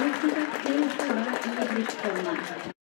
Mevcut genç sanatçı İdris Korman.